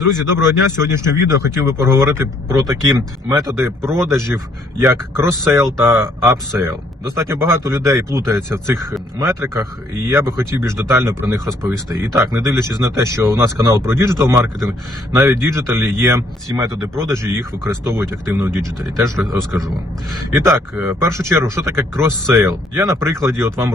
Друзі, доброго дня. Сьогоднішнє відео хотів би поговорити про такі методи продажів, як кросейл та апсейл. Достатньо багато людей плутаються в цих метриках, і я би хотів більш детально про них розповісти. І так, не дивлячись на те, що у нас канал про діджитал маркетинг, навіть діджиталі є ці методи продажі, їх використовують активно в діджиталі. Теж розкажу вам. І так, е, в першу чергу, що таке кросейл? Я на прикладі, от вам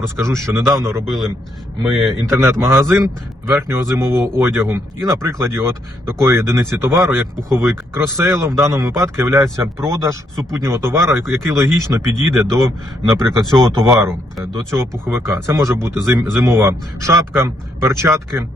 розкажу, що недавно робили ми інтернет-магазин верхнього зимового одягу, і на прикладі, от такої одиниці товару, як пуховик, кросейлом в даному випадку є продаж супутнього товару, який логічно підійде до, наприклад, цього товару, до цього пуховика. Це може бути зим- зимова шапка, перчатки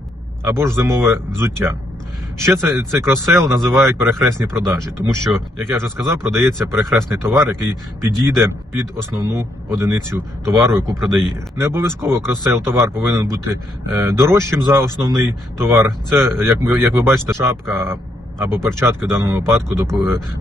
або ж зимове взуття. Ще це, цей кросел називають перехресні продажі, тому що, як я вже сказав, продається перехресний товар, який підійде під основну одиницю товару, яку продає. Не обов'язково кросел товар повинен бути е, дорожчим за основний товар. Це як як ви бачите, шапка. Або перчатки в даному випадку до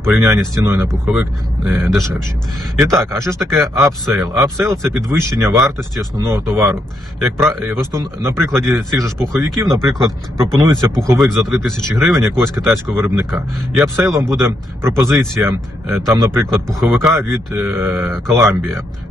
порівняння з ціною на пуховик е, дешевші. І так, а що ж таке апсейл? Апсейл це підвищення вартості основного товару. Як е, на прикладі цих же ж пуховиків, наприклад, пропонується пуховик за 3 тисячі гривень якогось китайського виробника. І апсейлом буде пропозиція е, там, наприклад, пуховика від е,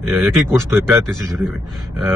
який коштує 5 тисяч гривень.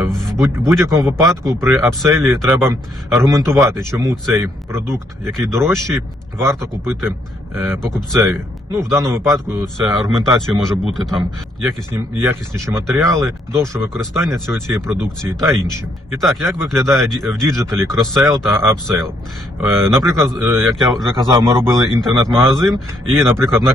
В будь- будь-якому випадку при апсейлі треба аргументувати, чому цей продукт, який дорожчий, варто купити е, покупцеві. Ну, в даному випадку це аргументацією може бути там якісні, якісніші матеріали, довше використання цього цієї продукції та інші. І так, як виглядає в діджиталі кросейл та апсейл? Е, Наприклад, е, як я вже казав, ми робили інтернет-магазин, і, наприклад, на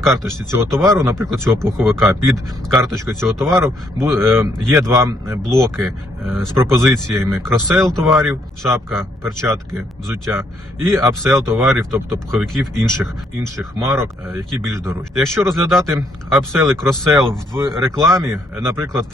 карточці цього товару, наприклад, цього пуховика, під карточкою цього товару е, є два блоки з пропозиціями кросейл товарів, шапка, перчатки, взуття, і апсейл товарів, тобто пуховиків інших інших марок, які більш дорожчі. Якщо розглядати апсейл і кросейл в рекламі, наприклад,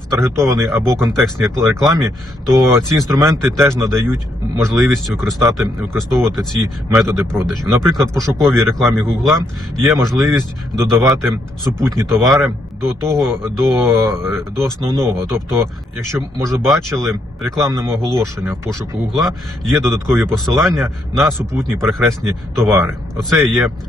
в таргетованій або контекстній рекламі, то ці інструменти теж надають можливість використати використовувати ці методи продажів. Наприклад, в пошуковій рекламі Гугла є можливість додавати супутні товари до того до, до основного. Тобто, якщо може бачили рекламному оголошення в пошуку Гугла, є додаткові посилання на супутні перехресні товари. Оце є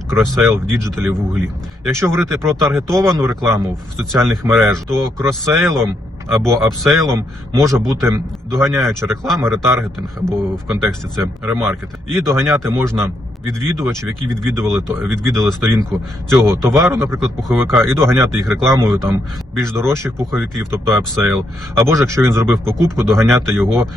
кросейл в діджиталі в Гуглі. Якщо говорити про таргетовану рекламу в соціальних мережах, то кросейлом або апсейлом може бути доганяюча реклама, ретаргетинг або в контексті це ремаркетинг. І доганяти можна відвідувачів, які відвідували то відвідали сторінку цього товару, наприклад, пуховика, і доганяти їх рекламою там більш дорожчих пуховиків, тобто апсейл. Або ж якщо він зробив покупку, доганяти його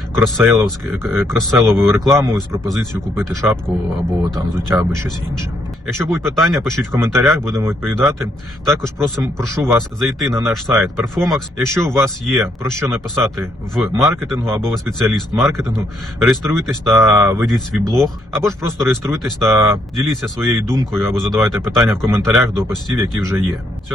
кросейловськ- е, рекламою з пропозицією купити шапку або там взуття, або щось інше. Якщо будуть питання, пишіть в коментарях, будемо відповідати. Також просим, прошу вас зайти на наш сайт Performax. Якщо у вас є про що написати в маркетингу або ви спеціаліст маркетингу, реєструйтесь та ведіть свій блог, або ж просто реєструйтесь та діліться своєю думкою або задавайте питання в коментарях до постів, які вже є. Все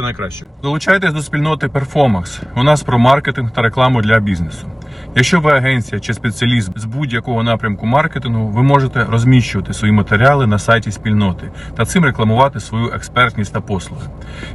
найкраще. Долучайтесь до спільноти Performax. У нас про маркетинг та рекламу для бізнесу. Якщо ви агенція чи спеціаліст з будь-якого напрямку маркетингу, ви можете розміщувати свої матеріали на сайті спільноти та цим рекламувати свою експертність та послуги.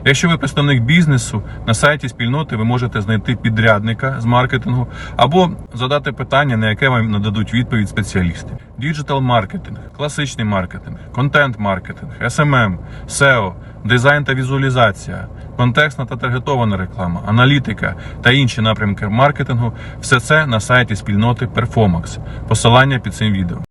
Якщо ви представник бізнесу, на сайті спільноти ви можете знайти підрядника з маркетингу або задати питання, на яке вам нададуть відповідь спеціалісти. Діджитал маркетинг, класичний маркетинг, контент маркетинг, SMM, SEO, дизайн та візуалізація, контекстна та таргетована реклама, аналітика та інші напрямки маркетингу все це на сайті спільноти Performax. Посилання під цим відео.